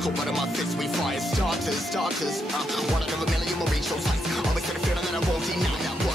Cold blood in my fist, we fire starters, starters. Uh, one out of a million will reach those heights. Always got a feeling that I won't deny that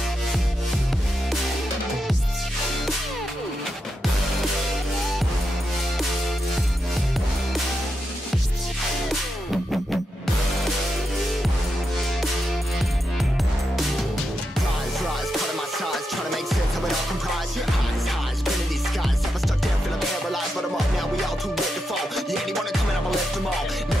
coming,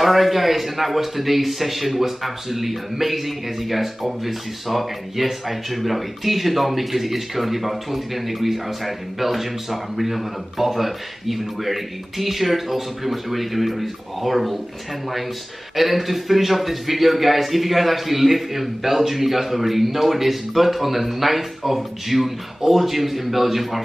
Alright guys, and that was today's session. Was absolutely amazing as you guys obviously saw. And yes I tried without a t-shirt on because it is currently about 29 degrees outside in Belgium so I'm really not gonna bother even wearing a t-shirt. Also pretty much already get rid of these horrible tan lines. And then to finish off this video guys if you guys actually live in Belgium you guys already know this but on the 9th of June all gyms in Belgium are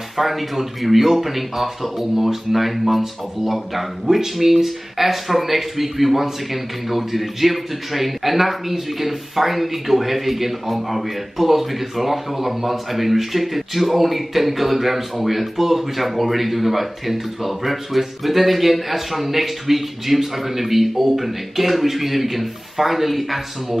finally going to be reopening after almost 9 months of lockdown which means as from next week we once again can go to the gym to train and that means we can finally go heavy again on our weighted pull-ups because for the last couple of months I've been restricted to only 10 kilograms on weighted pull-ups which I'm already doing about 10 to 12 reps with. But then again as from next week gyms are going to be open again which means that we can finally add some more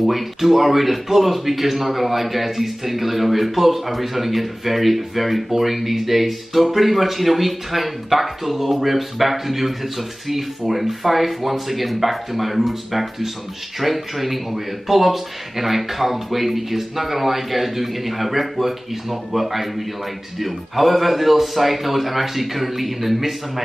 weight to our weighted pull-ups because not gonna lie guys these 10 kilogram weighted pull-ups are really starting to get very very boring these days. So pretty much in a week time back to low reps back to doing sets of 3 4 and 5 once again back to my roots back to some strength training on weighted pull-ups and I can't wait because not gonna lie guys doing any high rep work is not what I really like to do. However little side note I'm actually currently in the midst of my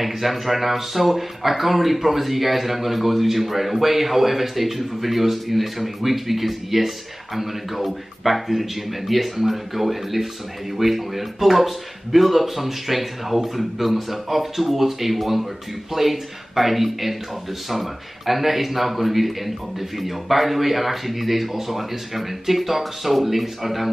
exams right now so I can't really promise you guys that I'm gonna go to the gym right away. However stay tuned for videos in the next coming weeks because yes I'm gonna go back to the gym and yes I'm gonna go and lift some heavy weight on weighted pull-ups build up some strength and hopefully build myself up towards a one or two plate by the end of the summer and that is now going to be the end of the video. By the way i'm actually these days also on instagram and tiktok so links are down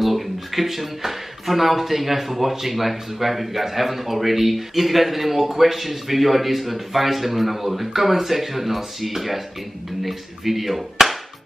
below in the description. For now thank you guys for watching. Like and subscribe if you guys haven't already. If you guys have any more questions video ideas or advice let me know down below in the comment section and i'll see you guys in the next video.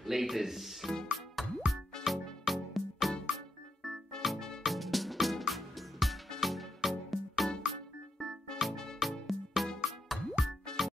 Laters